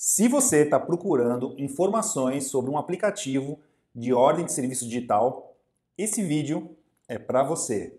Se você está procurando informações sobre um aplicativo de ordem de serviço digital, esse vídeo é para você.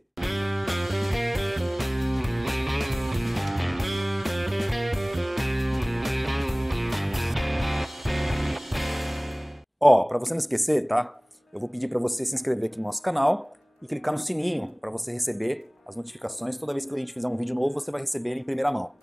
Ó, para você não esquecer, tá? Eu vou pedir para você se inscrever aqui no nosso canal e clicar no sininho para você receber as notificações. Toda vez que a gente fizer um vídeo novo, você vai receber ele em primeira mão.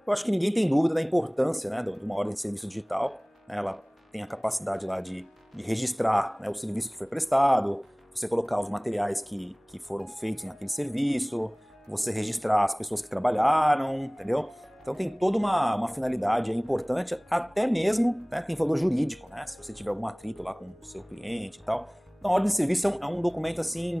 Eu acho que ninguém tem dúvida da importância né, de uma ordem de serviço digital. Né, ela tem a capacidade lá de, de registrar né, o serviço que foi prestado, você colocar os materiais que, que foram feitos naquele serviço, você registrar as pessoas que trabalharam, entendeu? Então tem toda uma, uma finalidade importante, até mesmo né, tem valor jurídico, né? Se você tiver algum atrito lá com o seu cliente e tal. Então a ordem de serviço é um, é um documento assim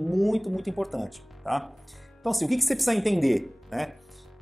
muito, muito importante, tá? Então assim, o que, que você precisa entender, né?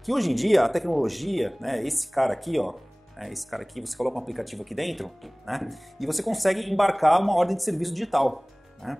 Que hoje em dia a tecnologia, né, esse cara aqui, ó, né, esse cara aqui, você coloca um aplicativo aqui dentro, né, e você consegue embarcar uma ordem de serviço digital. Né?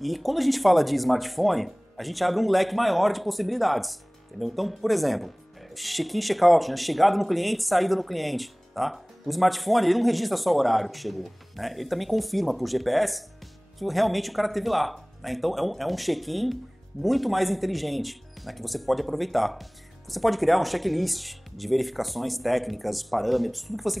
E quando a gente fala de smartphone, a gente abre um leque maior de possibilidades. Entendeu? Então, por exemplo, check-in, check-out, né, chegada no cliente, saída no cliente. Tá? O smartphone ele não registra só o horário que chegou, né? ele também confirma por GPS que realmente o cara teve lá. Né? Então é um, é um check-in muito mais inteligente né, que você pode aproveitar. Você pode criar um checklist de verificações técnicas, parâmetros, tudo que você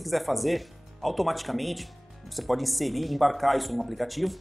quiser fazer automaticamente. Você pode inserir, embarcar isso no aplicativo,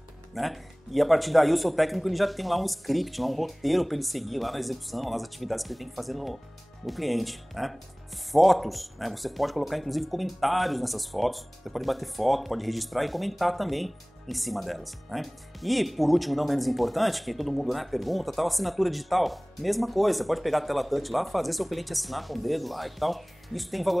né? E a partir daí o seu técnico ele já tem lá um script, lá um roteiro para ele seguir lá na execução, nas atividades que ele tem que fazer no, no cliente. Né? Fotos, né? você pode colocar inclusive comentários nessas fotos, você pode bater foto, pode registrar e comentar também em cima delas. Né? E por último, não menos importante, que todo mundo né, pergunta, tal, assinatura digital, mesma coisa, você pode pegar a tela touch lá, fazer seu cliente assinar com o dedo lá e tal. Isso tem valor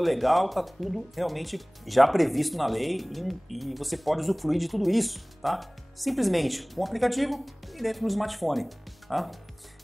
legal, tá tudo realmente já previsto na lei e, e você pode usufruir de tudo isso, tá? Simplesmente com um aplicativo e dentro do smartphone, tá?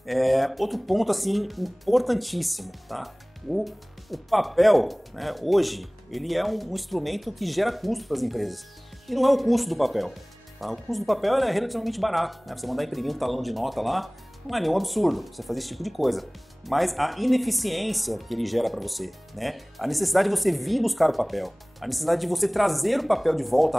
É, outro ponto assim importantíssimo, tá? O, o papel, né, hoje, ele é um, um instrumento que gera custo para as empresas. E não é o custo do papel. Tá? O custo do papel é relativamente barato. Né? Você mandar imprimir um talão de nota lá, não é nenhum absurdo você fazer esse tipo de coisa. Mas a ineficiência que ele gera para você, né? a necessidade de você vir buscar o papel, a necessidade de você trazer o papel de volta,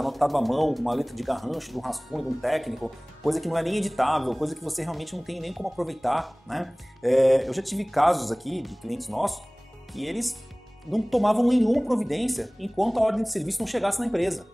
anotado à mão, uma letra de garrancho, de um rascunho, de um técnico, coisa que não é nem editável, coisa que você realmente não tem nem como aproveitar. Né? É, eu já tive casos aqui de clientes nossos que eles não tomavam nenhuma providência enquanto a ordem de serviço não chegasse na empresa.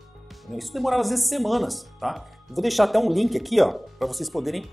Isso demorava às vezes semanas. Tá? Eu vou deixar até um link aqui para vocês poderem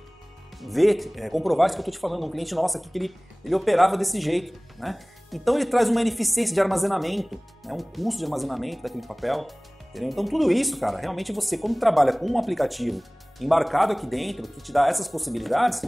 ver, é, comprovar isso que eu estou te falando. Um cliente nosso aqui que ele, ele operava desse jeito. Né? Então ele traz uma ineficiência de armazenamento, né? um custo de armazenamento daquele papel. Entendeu? Então tudo isso, cara, realmente você, quando trabalha com um aplicativo embarcado aqui dentro, que te dá essas possibilidades,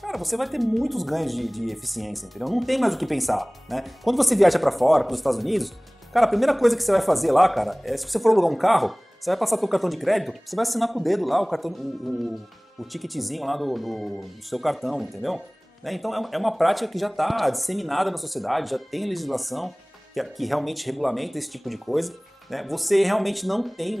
cara, você vai ter muitos ganhos de, de eficiência, entendeu? Não tem mais o que pensar, né? Quando você viaja para fora, para os Estados Unidos, cara, a primeira coisa que você vai fazer lá, cara, é se você for alugar um carro, você vai passar seu cartão de crédito, você vai assinar com o dedo lá o cartão, o, o, o ticketzinho lá do, do, do seu cartão, entendeu? Né? Então é, é uma prática que já está disseminada na sociedade, já tem legislação que, que, realmente regulamenta esse tipo de coisa. Né? Você realmente não tem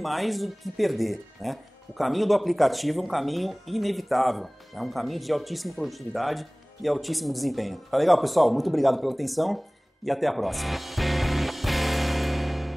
mais o que perder. Né? O caminho do aplicativo é um caminho inevitável, é um caminho de altíssima produtividade e altíssimo desempenho. Tá legal, pessoal? Muito obrigado pela atenção e até a próxima.